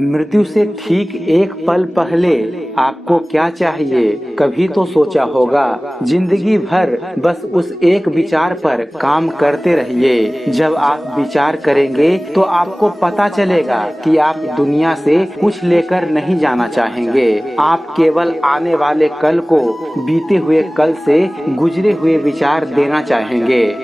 मृत्यु से ठीक एक पल पहले आपको क्या चाहिए? कभी तो सोचा होगा, ज़िंदगी भर बस उस एक विचार पर काम करते रहिए। जब आप विचार करेंगे तो आपको पता चलेगा कि आप दुनिया से कुछ लेकर नहीं जाना चाहेंगे। आप केवल आने वाले कल को, बीते हुए कल से गुजरे हुए विचार देना चाहेंगे,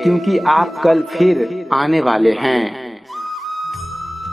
क्योंकि आप कल फिर आने वाले हैं।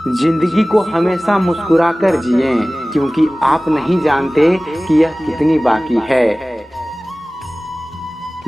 ज़िंदगी को हमेशा मुस्कुराकर जिए, क्योंकि आप नहीं जानते कि यह कितनी बाकी है।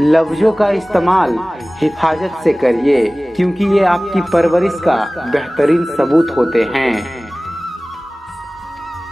लफ्जों का इस्तेमाल हिफाजत से करिए, क्योंकि ये आपकी परवरिश का बेहतरीन सबूत होते हैं।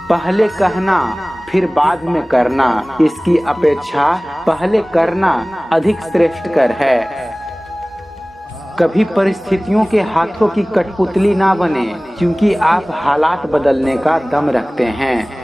पहले कहना, फिर बाद में करना, इसकी अपेक्षा पहले करना अधिक श्रेष्ठ कर है। कभी परिस्थितियों के हाथों की कठपुतली ना बने, क्योंकि आप हालात बदलने का दम रखते हैं।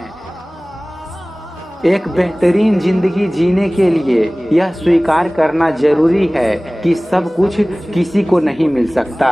एक बेहतरीन ज़िंदगी जीने के लिए यह स्वीकार करना ज़रूरी है कि सब कुछ किसी को नहीं मिल सकता।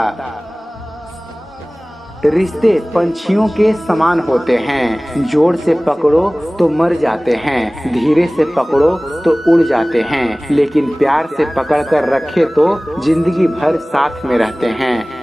रिश्ते पंछियों के समान होते हैं। ज़ोर से पकड़ो तो मर जाते हैं। धीरे से पकड़ो तो उड़ जाते हैं। लेकिन प्यार से पकड़ कर रखे तो ज़िंदगी भर साथ में रहते हैं।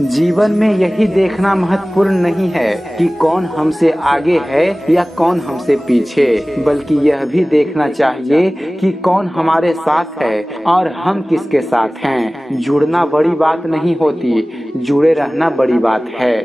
जीवन में यही देखना महत्वपूर्ण नहीं है कि कौन हमसे आगे है या कौन हमसे पीछे, बल्कि यह भी देखना चाहिए कि कौन हमारे साथ है और हम किसके साथ हैं। जुड़ना बड़ी बात नहीं होती, जुड़े रहना बड़ी बात है।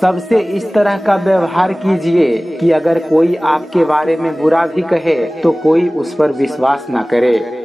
सबसे इस तरह का व्यवहार कीजिए कि अगर कोई आपके बारे में बुरा भी कहे तो कोई उस पर विश्वास न करे।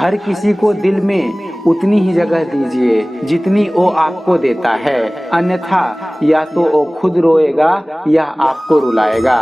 हर किसी को दिल में उतनी ही जगह दीजिए, जितनी वो आपको देता है। अन्यथा, या तो वो खुद रोएगा, या आपको रुलाएगा।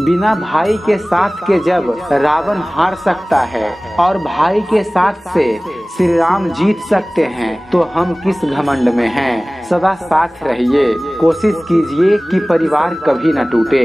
बिना भाई के साथ के जब रावण हार सकता है, और भाई के साथ से श्री राम जीत सकते हैं तो हम किस घमंड में हैं? सदा साथ रहिए। कोशिश कीजिए कि परिवार कभी न टूटे।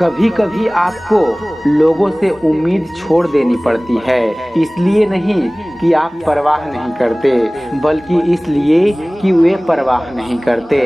कभी कभी आपको लोगों से उम्मीद छोड़ देनी पड़ती है। इसलिए नहीं कि आप परवाह नहीं करते, बल्कि इसलिए कि वे परवाह नहीं करते।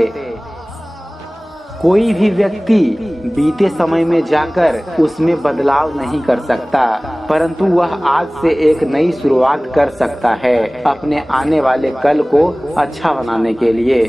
कोई भी व्यक्ति बीते समय में जाकर उसमें बदलाव नहीं कर सकता, परंतु वह आज से एक नई शुरुआत कर सकता है अपने आने वाले कल को अच्छा बनाने के लिए।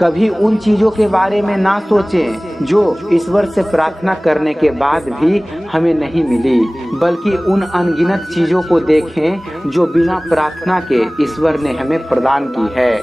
कभी उन चीज़ों के बारे में ना सोचें जो ईश्वर से प्रार्थना करने के बाद भी हमें नहीं मिली, बल्कि उन अनगिनत चीज़ों को देखें जो बिना प्रार्थना के ईश्वर ने हमें प्रदान की है।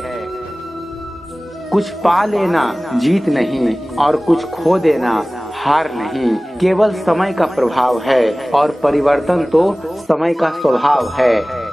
कुछ पा लेना जीत नहीं और कुछ खो देना हार नहीं। केवल समय का प्रभाव है और परिवर्तन तो समय का स्वभाव है।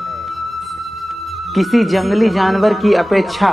किसी जंगली जानवर की अपेक्षा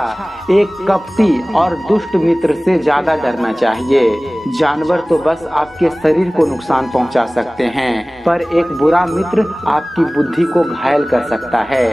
एक कपटी और दुष्ट मित्र से ज़्यादा डरना चाहिए। जानवर तो बस आपके शरीर को नुकसान पहुँचा सकते हैं, पर एक बुरा मित्र आपकी बुद्धि को घायल कर सकता है।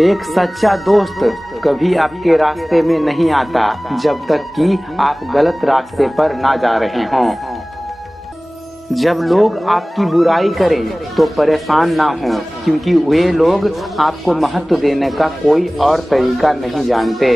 एक सच्चा दोस्त कभी आपके रास्ते में नहीं आता, जब तक कि आप गलत रास्ते पर ना जा रहे हों। जब लोग आपकी बुराई करें तो परेशान ना हो। क्योंकि वे लोग आपको महत्व देने का कोई और तरीका नहीं जानते।